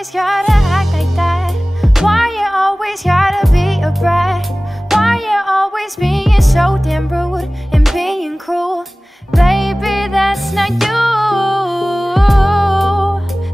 always gotta act like that? Why you always gotta be a brat? Why you always being so damn rude and being cruel? Baby, that's not you.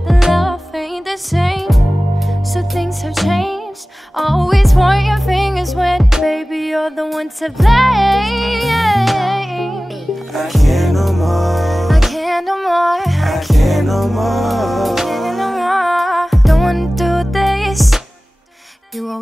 The love ain't the same, so things have changed. Always point your fingers when baby, you're the one to blame.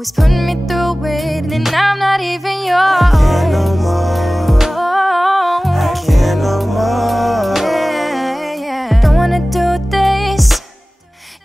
Always put me through it, and I'm not even yours. I Can't no more. Oh, I can't no more. yeah, yeah. Don't wanna do this.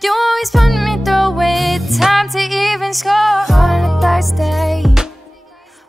You always put me through it. Time to even score. On a Thursday.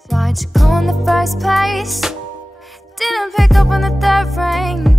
Why'd you call in the first place? Didn't pick up on the third ring.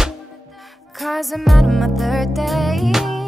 Cause I'm out on my third day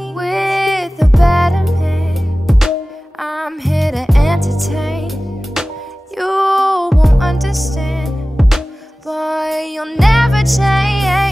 never change.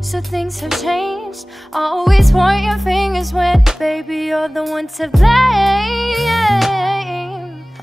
So things have changed. Always want your fingers wet, baby. You're the one to blame.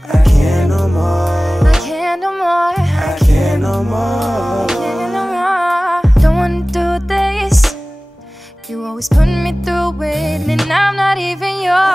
I can't no more. I can't no more. I can't no more. I can't no more. Don't wanna do this. You always put me through it, and I'm not even yours.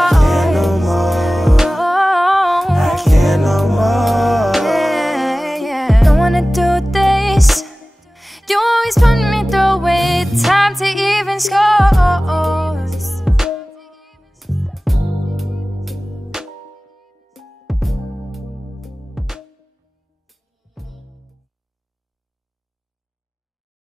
Time to even score.